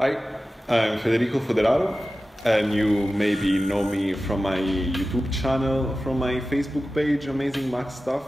Hi, I'm Federico Foderaro, and you maybe know me from my YouTube channel, from my Facebook page, Amazing Max Stuff.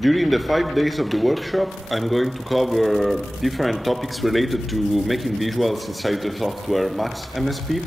During the five days of the workshop, I'm going to cover different topics related to making visuals inside the software Max MSP.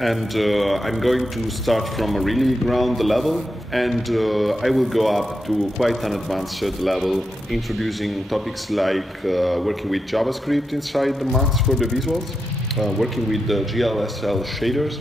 And uh, I'm going to start from a really ground level, and uh, I will go up to quite an advanced level, introducing topics like uh, working with JavaScript inside the Max for the visuals, uh, working with the GLSL shaders,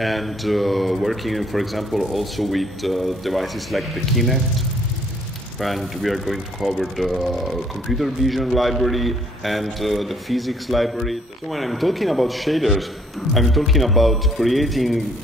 and uh, working, for example, also with uh, devices like the Kinect. And we are going to cover the computer vision library and uh, the physics library. So when I'm talking about shaders, I'm talking about creating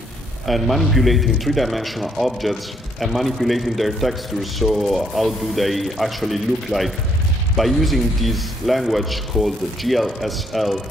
and manipulating three-dimensional objects and manipulating their textures. So how do they actually look like by using this language called GLSL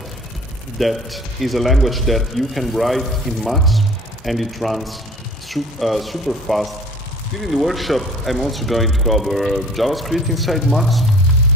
that is a language that you can write in Max and it runs su uh, super fast. During the workshop, I'm also going to cover JavaScript inside Max.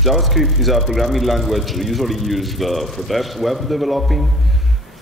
JavaScript is a programming language usually used uh, for web developing,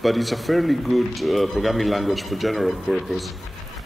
but it's a fairly good uh, programming language for general purpose.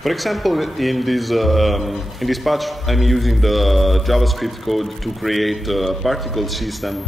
For example, in this, um, in this patch, I'm using the JavaScript code to create a particle system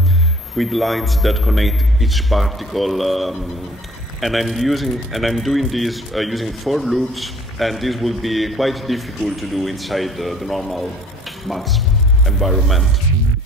with lines that connect each particle um, and I'm using and I'm doing this uh, using for loops and this will be quite difficult to do inside uh, the normal Max environment.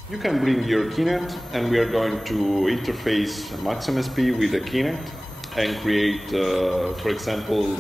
You can bring your Kinect and we are going to interface Max MSP with the Kinect and create, uh, for example,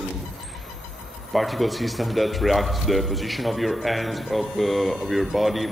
particle system that reacts to the position of your hands, of, uh, of your body,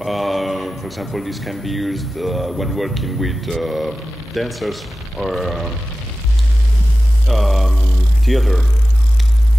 uh, for example, this can be used uh, when working with uh, dancers or um, theater.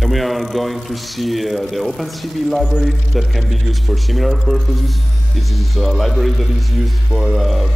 And we are going to see uh, the OpenCV library that can be used for similar purposes. This is a library that is used for uh,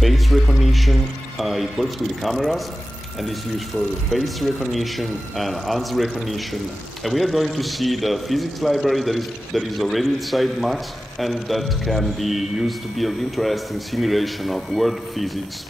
face recognition. it works with cameras and is used for face recognition and hands recognition. And we are going to see the physics library that is, that is already inside Max and that can be used to build interesting simulation of world physics.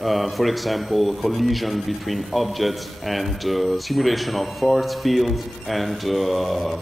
Uh, for example, collision between objects and uh, simulation of force fields and uh,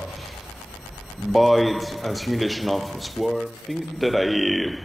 and simulation of swarm. thing that I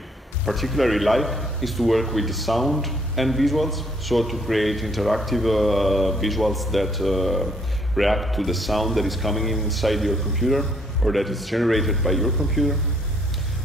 particularly like is to work with the sound and visuals, so to create interactive uh, visuals that uh, react to the sound that is coming inside your computer or that is generated by your computer.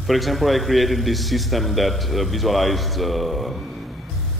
For example, I created this system that visualized uh,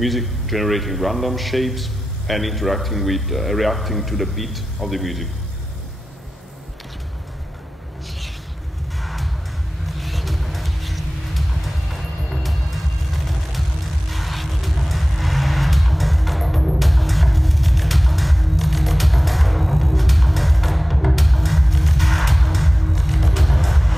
music generating random shapes and interacting with, uh, reacting to the beat of the music.